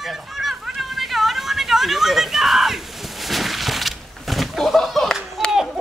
together. Hold up, I don't want to go, I don't want to go, I don't want to go!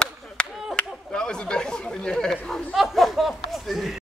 That was the best one yeah.